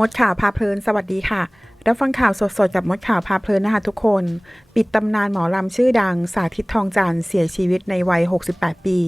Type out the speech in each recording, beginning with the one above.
มดข่าวพาเพลิน สวัสดีค่ะ รับฟังข่าวสดๆกับมดข่าวพาเพลินนะคะทุกคน ปิดตำนานหมอลำชื่อดัง สาธิตทองจันทร์เสียชีวิตในวัย 68 ปี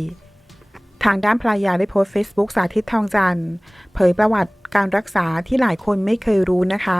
ทางด้านภรรยาได้โพสต์ Facebook สาธิตทองจันทร์เผยประวัติการรักษาที่หลายคนไม่เคยรู้นะคะ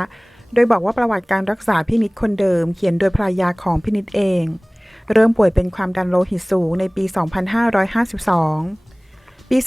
โดยบอกว่าประวัติการรักษาพี่นิดคนเดิม เขียนโดยภรรยาของพี่นิดเอง เริ่มป่วยเป็นความดันโลหิตสูงในปี 2552 ปี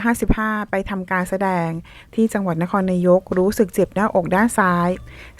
2555 ไปทำการแสดงที่จังหวัดนครนายกรู้สึกเจ็บหน้าอกด้านซ้าย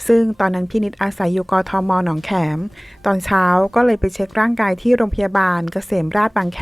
ซึ่งตอนนั้นพี่นิดอาศัยอยู่กทมหนองแขม ตอนเช้าก็เลยไปเช็คร่างกายที่โรงพยาบาลเกษมราชบางแค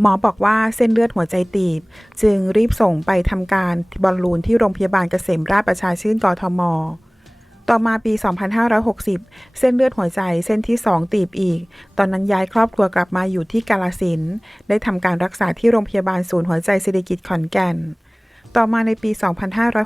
หมอบอกว่าเส้นเลือดหัวใจตีบ จึงรีบส่งไปทำการบอลลูนที่โรงพยาบาลเกษมราชประชาชื่นกทม ต่อมาปี 2560 เส้นเลือดหัวใจเส้นที่ 2 ตีบอีก ตอนนั้นย้ายครอบครัวกลับมาอยู่ที่กาลสิน ได้ทำการรักษาที่โรงพยาบาลศูนย์หัวใจศิริกิตขอนแก่น ต่อมาในปี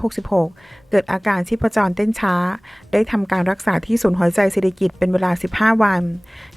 2566 เกิดอาการชีพจรเต้นช้า ได้ทำการรักษาที่ศูนย์หัวใจเศิริกิตเป็นเวลา 15 วัน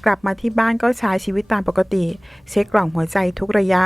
กลับมาที่บ้านก็ใช้ชีวิตตามปกติ เช็คกล่องหัวใจทุกระยะ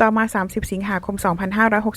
ต่อมา 30 สิงหาคม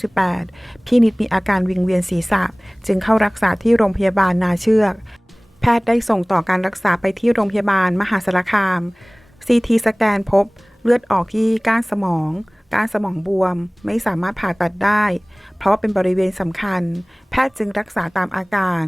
2568 พี่นิดมีอาการวิงเวียนศีรษะ จึงเข้ารักษาที่โรงพยาบาลนาเชือก แพทย์ได้ส่งต่อการรักษาไปที่โรงพยาบาลมหาสารคามซีทีสแกนพบเลือดออกที่ก้านสมอง ก้านสมองบวม ไม่สามารถผ่าตัดได้ เพราะว่าเป็นบริเวณสำคัญ แพทย์จึงรักษาตามอาการ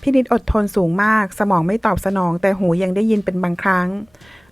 พี่นิดอดทนสูงมาก สมองไม่ตอบสนอง แต่หูยังได้ยินเป็นบางครั้ง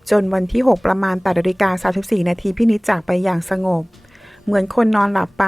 จนวันที่ 6 ประมาณ8นาฬิกา34 นาทีพี่นิดจากไปอย่างสงบ เหมือนคนนอนหลับไป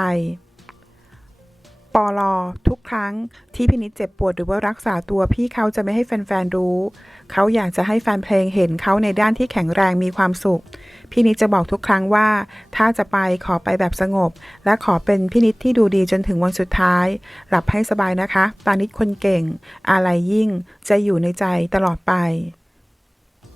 ปอลอทุกครั้งที่พี่นิดเจ็บปวดหรือว่ารักษาตัวพี่เขาจะไม่ให้แฟนๆรู้ เขาอยากจะให้แฟนเพลงเห็นเขาในด้านที่แข็งแรงมีความสุข พี่นิดจะบอกทุกครั้งว่า ถ้าจะไปขอไปแบบสงบ และขอเป็นพี่นิดที่ดูดีจนถึงวันสุดท้าย หลับให้สบายนะคะ ตานิดคนเก่ง อะไรยิ่งจะอยู่ในใจตลอดไป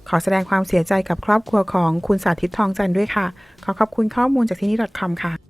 ขอแสดงความเสียใจกับครอบครัวของคุณสาธิตทองจันทร์ด้วยค่ะ ขอขอบคุณข้อมูลจากที่นี่ .com ค่ะ